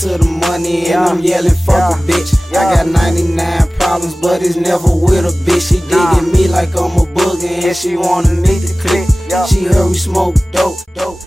to the money and I'm yelling fuck a bitch. I got 99 problems, but it's never with a bitch. She digging me like I'm a booger and she wanna meet the click. She heard we smoke dope, dope.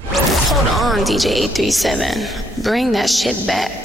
Hold on, DJ 837. Bring that shit back.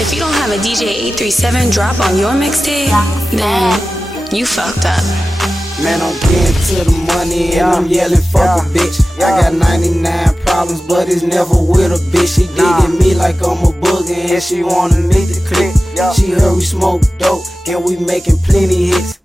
If you don't have a DJ 837 drop on your mixtape, then you fucked up. Man, I'm getting to the money and I'm yelling fuck a bitch. I got 99 problems, but it's never with a bitch. She digging me like I'm a booger and she wanna meet the click. She heard we smoke dope and we making plenty hits.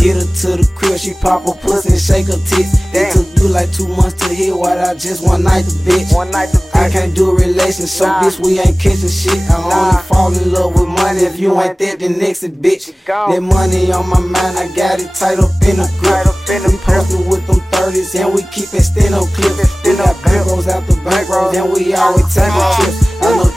Get her to the crib, she pop her pussy and shake her tits. It took you like two months to hit what I just one night the bitch. One night the I can't do a relation, so Nah. bitch, we ain't kissing shit. I Nah. only fall in love with money. If you ain't that, then next it, bitch. That money on my mind, I got it tight up in the grip. Up in the we posted with them 30s, and we keep it steno clip. it We got clip. bankrolls after bankrolls, and we always Uh-huh. trips. I know I'm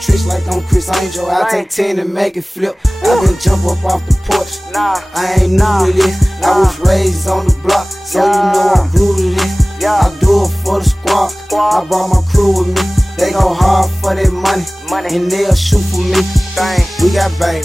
Criss Angel. I take 10 and make it flip. I been jump up off the porch. Nah. I ain't new to this. I was raised on the block, so you know I'm glued to this. Yeah. I do it for the squad. Squad. I brought my crew with me. They go hard for their money, Money. and they'll shoot for me. Bang. We got bank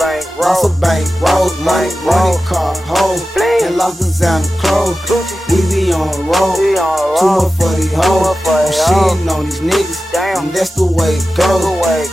bank lots of rolls. bank rolls, money, money, car, hoes, and lots of designer clothes. Gucci. We be on the road, the too much for these hoes. I'm shitting on these niggas, Damn. and that's the way it goes.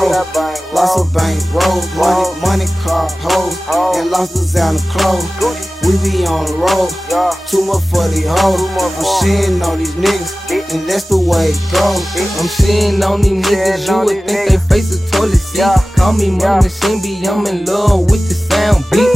The way it We bank We rolls, got bank lots rolls. of bank rolls, money, money, car, hoes, and lots of designer clothes. We be on the road, too much for these hoes. I'm shitting on these niggas, and that's the way it goes. I'm shitting on these niggas, you would think they face a toilet seat. Call me Yeah. machine, be I'm in love with the sound beat.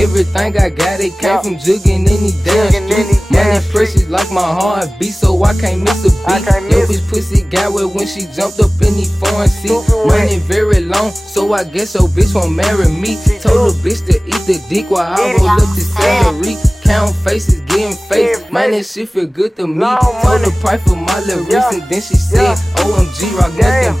Everything I got, it came from jugging any damn street. Money precious like my heart, heartbeat, so I can't miss a beat. Yo, bitch pussy got wet when she jumped up in the foreign seat. Money very long, so I guess your bitch won't marry me. Told the bitch to eat the dick while I roll up the celery. Count faces, getting face. Getting Man, that shit feel good to me. Told the price for my lyrics, Yeah. and then she said. OMG, rock Damn. nothing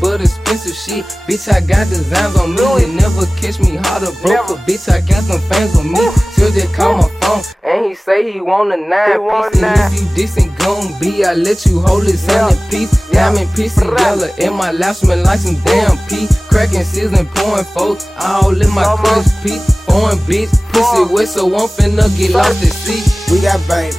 but expensive shit. Bitch, I got designs on me. You never catch me harder, broke a bitch. I got some fans on me. Still just call my phone, and he say he want a nine He want piece. a And nine. if you dissing gon' be, I let you hold his hand in peace. Yeah. Diamond pissy yellow, and my lap smell like some damn pee. Cracking season, pouring folks, all in my Come on. crush pee. Foreign bitch, pussy Foreign. wet, so I'm finna get lost at sea. We got bank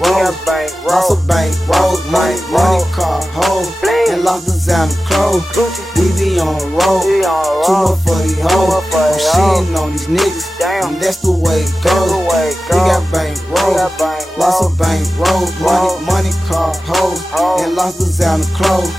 We rolls, got bank lots rolls. of bank rolls, money, Bank money, car, hoes, and lots of designer clothes. Gucci. We be on the road, We on the too much for oh, these Too hoes. Much for I'm these on these niggas, Damn. and that's the way it goes. the way it We got bank rolls, lots of bank rolls, Rolls. money, money, car, hoes, Hoes. and lots of designer clothes.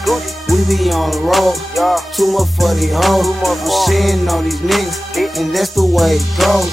We be on the road, Yeah. too much for these hoes. I'm shitting on these niggas, Bitch. and that's the way it goes.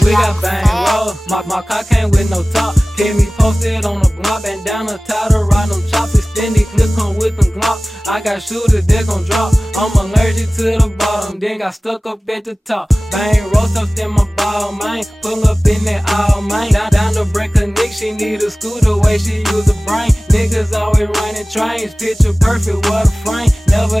We got bang roll, my, my car came with no top. Kept me posted on the block, bandana tied around them chops. Extended clip come with them glock. I got shooters that gon' drop. I'm allergic to the bottom, then got stuck up at the top. Bang roll stuff in my ball, man. Pull up in that all, man. Down, down to break she need a scooter, way she use a brain. Niggas always running trains, picture perfect, what a frame. Never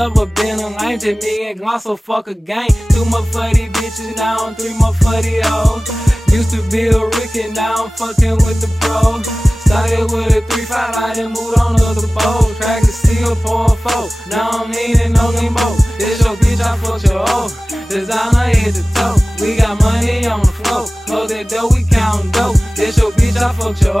ever been a lame to me and gloss, so fuck a gang. Two more these bitches, now I'm three more these hoes. Used to be a Rick and now I'm fucking with the pros. Started with a 3-5, I done moved on to the bowl. Track is still pour a four. Now I'm needing no limbo. This your bitch, I fucked your hoe. Designer head to toe. We got money on the floor. Close that door, we count dope. This your bitch, I fucked your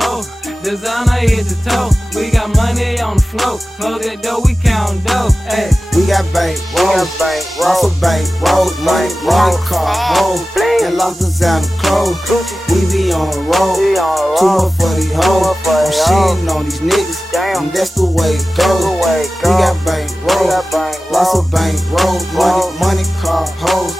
hoe. Designer head to toe. We got money on the floor. Close that door, we count dope. Hey. We got bank rolls, bank lots rolls. of bank rolls, money, Bank money, rolls. car, ah. hoes, Bling. and lots of designer clothes. Gucci. We be on the road, We on the too road. much for these Too hoes. I'm shitting on these niggas, Damn. and that's the way it goes. the way it We got bank rolls, lots of bank rolls, money, money, car, hoes,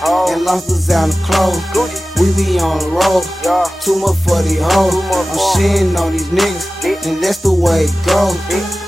Hoes. and lots of designer clothes. Gucci. We be on the road, Yeah. too much for these hoes. I'm shitting on these niggas, and that's the way it goes. Bitch.